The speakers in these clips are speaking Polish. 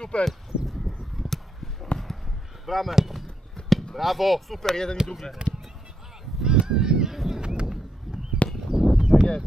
Super. Bramę. Brawo, super, jeden i drugi. Tak jest.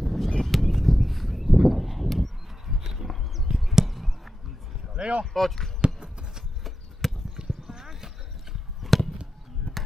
Lejo, chodź.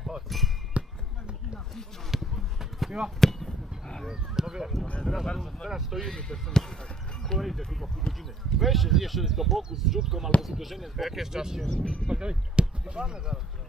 Chodź. Teraz, stoimy też kolejce tylko pół godziny. Weź się jeszcze do boku z rzutką albo z uderzeniem z boku. Jak jest czas?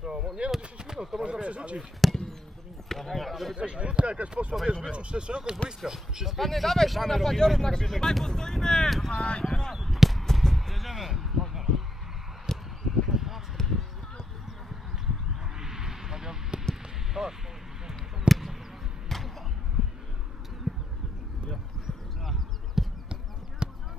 To, mo- nie no, 10 minut, to można przerzucić. Żeby coś krótka jakaś poszła, wiesz, wyczuć tę szerokość boiska. Pany, dawaj się na padziorów na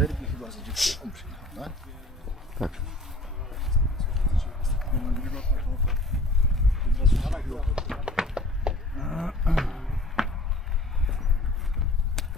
Derby chyba za dziewczyną przyjechał, tak?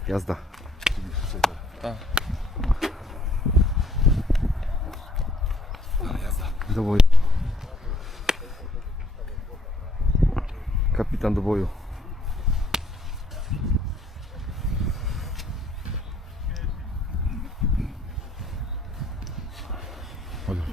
Jazda. Do boju. Kapitan do boju.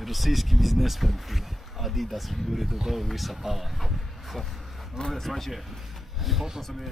Rosyjski biznesmen. Adidas w góry do dołu i sapała. No ale słuchajcie, nie po to sobie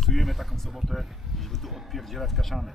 psujemy taką sobotę, żeby tu odpierdzielać kaszany.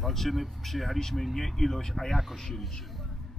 Walczymy, przyjechaliśmy nie ilość, a jakość się liczy.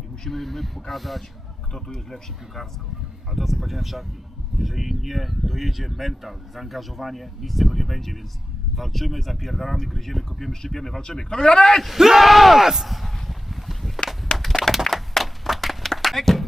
I musimy my pokazać, kto tu jest lepszy piłkarsko. Ale to co powiedziałem w szatni, jeżeli nie dojedzie mental, zaangażowanie, nic z tego nie będzie, więc walczymy, zapierdalamy, gryziemy, kopiemy, szczypiemy, walczymy. Kto wygra mecz?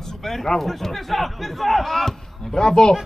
Super! Brawo! Brawo!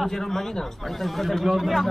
będzie Romanina. Oni tam potem wygląda.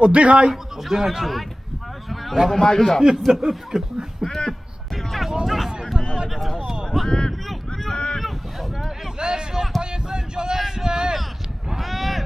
Oddychaj! Oddychaj ciu. Brawo Majka! Leszno, panie sędzio, Leszno!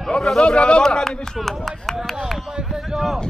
Dobra, dobra, dobra! nie wyszło, dobra. Panie sędzio!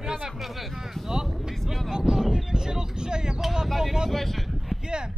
Zmiana prezes. No? Spokojnie, niech się rozgrzeje, woła pomoc. Wiem.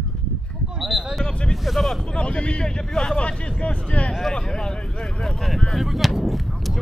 Spokojnie. Na przebitkę, zobacz, tu na przebitkę idzie piła, zobacz. jest goście! Zobacz.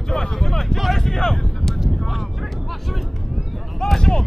Trzymaj, trzymaj, trzymaj, jeszcze Michał! Dawaj Szymon!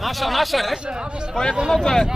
Nasza, nasza! Po jego nodze!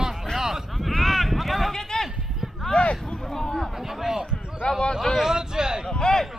Brawo Andrzej! Hej, Kamil! Spokojnie!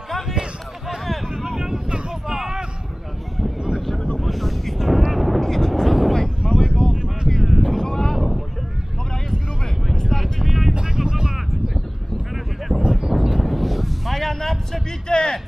Maja na przebite!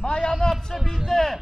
Maja na przebite!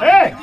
Hej!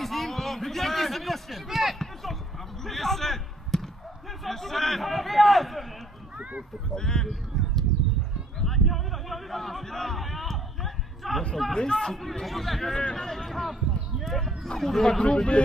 Kurwa gruby!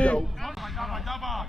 Dawaj, dawaj!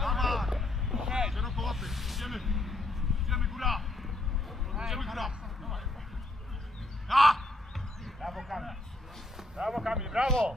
Dawaj! Szeroko łapy, idziemy! Idziemy góra! Idziemy góra! A! Brawo Kamil! Brawo Kamil, brawo!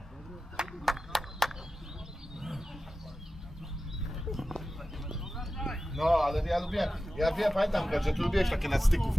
No, ale ja lubię, ja wiem, pamiętam, że ty lubiłeś takie na styków.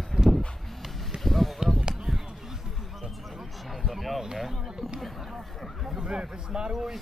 wysmaruj.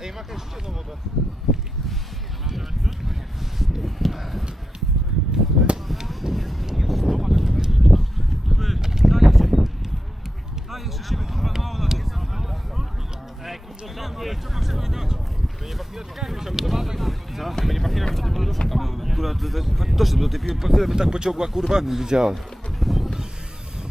Ej, Maka, jeszcze jedną wodę. Kurwa, doszedł do tej piłki, by tak pociągła, kurwa. Widziałem.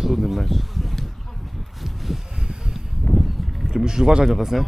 Trudny mecz. Ty musisz uważać na nas, nie?